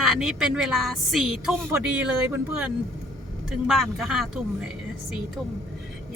ณะนี้เป็นเวลาสี่ทุ่มพอดีเลยเพื่อนๆ ถึงบ้านก็ห้าทุ่มเลยสี่ทุ่ม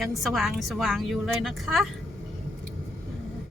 ยังสว่างสว่างอยู่เลยนะคะ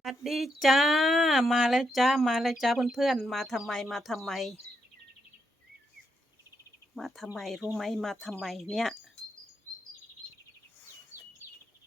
สวัสดีจ้า มาแล้วจ้า มาแล้วจ้าเพื่อนๆ มาทำไมมาทำไม มาทำไมรู้ไหมมาทำไมเนี่ย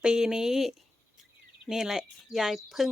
ปีนี้นี่แหละยายเพิ่ง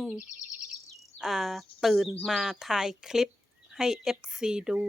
ตื่นมาถ่ายคลิปให้ FC ดู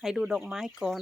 ให้ดูดอกไม้ก่อน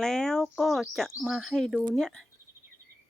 แล้วก็จะมาให้ดูเนี่ย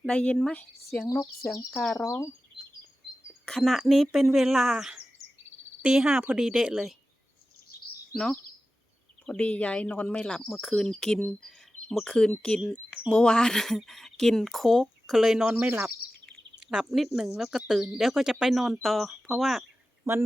ได้ยินไหมเสียงนกเสียงการ้อง ขณะนี้เป็นเวลาตีห้าพอดีเดะเลย เนาะพอดียายนอนไม่หลับเมื่อคืนกิน เมื่อคืนกินเมื่อวาน กินโค้กก็เลยนอนไม่หลับ หลับนิดหนึ่งแล้วก็ตื่นเดี๋ยวก็จะไปนอนต่อ เพราะว่ามัน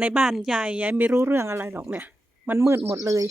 ในบ้านยายยายไม่รู้เรื่องอะไรหรอกเนี่ย มันมืดหมดเลย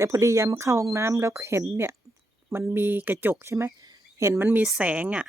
แต่พอดียามาเข้าห้องน้ำแล้วเห็นเนี่ย มันมีกระจกใช่ไหมเห็นมันมีแสงอะ่ะ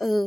เออ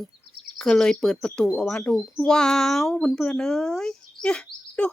ก็เลยเปิดประตูออกมาดู ว้าวเพื่อนๆเอ้ยเนี่ยดู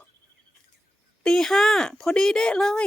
ตีห้าพอดีเด้เลย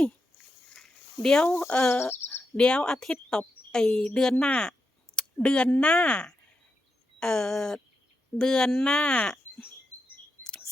เดี๋ยวเออเดี๋ยวอาทิตย์ต่อไอเดือนหน้า เดือนหน้าเอ่อเดือนหน้า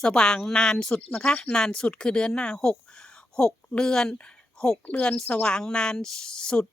สว่างนานสุดนะคะ นานสุดคือเดือนหน้าหกหกเดือน หกเดือนสว่างนานสุด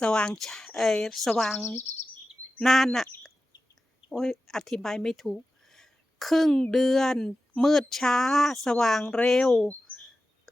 สว่างเออสว่างนานอะโอ้ยอธิบายไม่ถูก ครึ่งเดือน มืดช้า สว่างเร็ว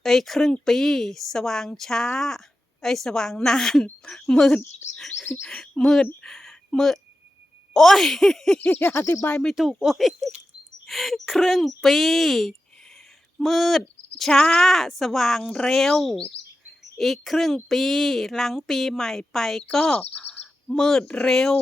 เอ้ยครึ่งปี สว่างช้า เอ้ยสว่างนาน มืด มืด มืด โอ้ยอธิบายไม่ถูก โอ้ยครึ่งปี มืด ช้า สว่างเร็ว อีกครึ่งปีหลังปีใหม่ไปก็มืดเร็ว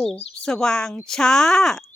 สว่างช้า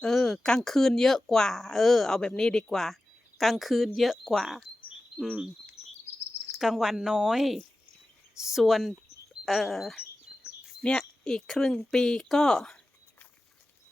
เออ กลางคืนเยอะกว่า เออ เอาแบบนี้ดีกว่า กลางคืนเยอะกว่า อืม กลางวันน้อย ส่วน เออเนี่ย อีกครึ่งปีก็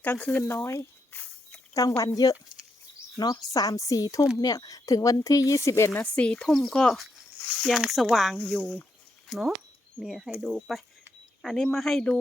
กลางคืนน้อย กลางวันเยอะ เนาะสามสี่ทุ่มเนี่ยถึงวันที่ยี่สิบเอ็ดนะสี่ทุ่มก็ยังสว่างอยู่เนาะเนี่ยให้ดูไป อันนี้มาให้ดู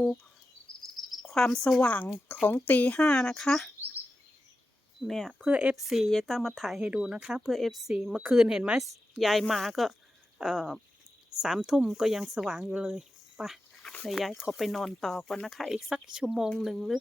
ความสว่างของตีห้านะคะเนี่ยเพื่อ FC ยายตั้งมาถ่ายให้ดูนะคะ เพื่อ FC เมื่อคืนเห็นไหมยายมาก็เอ่อสามทุ่มก็ยังสว่างอยู่เลยไปเดี๋ยวยายขอไปนอนต่อก่อนนะคะ อีกสักชั่วโมงหนึ่งหรือ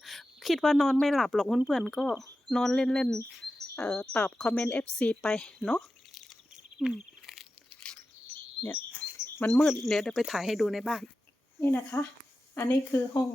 คิดว่านอนไม่หลับหรอกเพื่อนๆก็นอนเล่นๆ ตอบคอมเมนต์ FC ไปเนาะอืมเนี่ยมันมืดเดี๋ยวเดี๋ยวไปถ่ายให้ดูในบ้าน นี่นะคะ อันนี้คือห้อง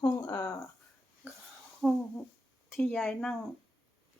ห้องเอ่อห้องที่ยายนั่ง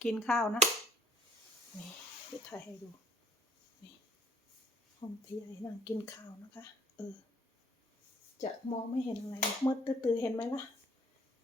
กินข้าวนะนี่เดี๋ยวถ่ายให้ดูนี่ห้องที่ยายนั่งกินข้าวนะคะ เออ จะมองไม่เห็นอะไรมืดตื้อๆเห็นไหมล่ะ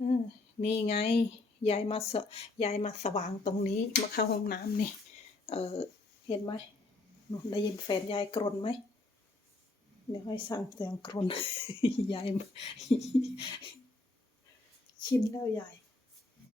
อืมนี่ไง ยายมาสยายมาสว่างตรงนี้มาเข้าห้องน้ำนี่ เออเห็นไหมหนูได้ยินแฟนยายกรนไหมเดี๋ยวให้สั่งเสียงกรนยายชินแล้วยาย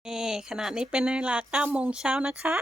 เอขณะนี้เป็นเวลาเก้าโมงเช้านะคะ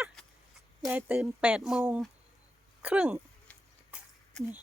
ยายตื่นแปดโมงครึ่งนี่